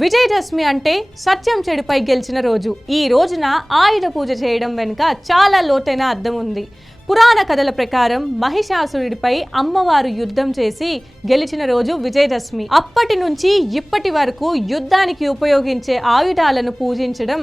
విజయదశమి అంటే సత్యం చెడుపై గెలిచిన రోజు. ఈ రోజున ఆయుధ పూజ చేయడం వెనుక చాలా లోతైన అర్థం ఉంది. పురాణ కథల ప్రకారం మహిషాసురుడిపై అమ్మవారు యుద్ధం చేసి గెలిచిన రోజు విజయదశమి. అప్పటి నుంచి ఇప్పటి వరకు యుద్ధానికి ఉపయోగించే ఆయుధాలను పూజించడం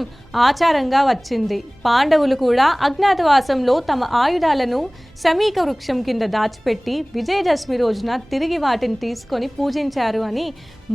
ఆచారంగా వచ్చింది. పాండవులు కూడా అజ్ఞాతవాసంలో తమ ఆయుధాలను సమీక వృక్షం కింద దాచిపెట్టి విజయదశమి రోజున తిరిగి వాటిని తీసుకొని పూజించారు అని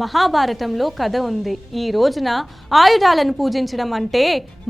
మహాభారతంలో కథ ఉంది. ఈ రోజున ఆయుధాలను పూజించడం అంటే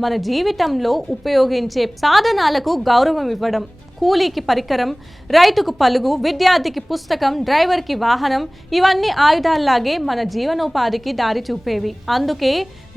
మన జీవితంలో ఉపయోగించే సాధనాలకు గౌరవం ఇవ్వడం. కూలీకి పరికరం రైతుకు పలుగు విద్యార్థికి పుస్తకం డ్రైవర్కి వాహనం ఇవన్నీ ఆయుధాల్లాగే మన జీవనోపాధికి దారి చూపేవి. అందుకే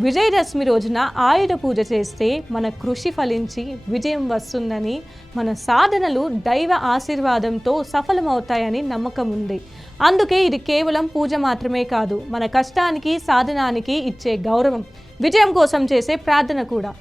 విజయదశమి రోజున ఆయుధ పూజ చేస్తే మన కృషి ఫలించి విజయం వస్తుందని మన సాధనలు దైవ ఆశీర్వాదంతో సఫలమవుతాయని నమ్మకం ఉంది. అందుకే ఇది కేవలం పూజ మాత్రమే కాదు మన కష్టానికి సాధనానికి ఇచ్చే గౌరవం. విజయం కోసం చేసే ప్రార్థన కూడా.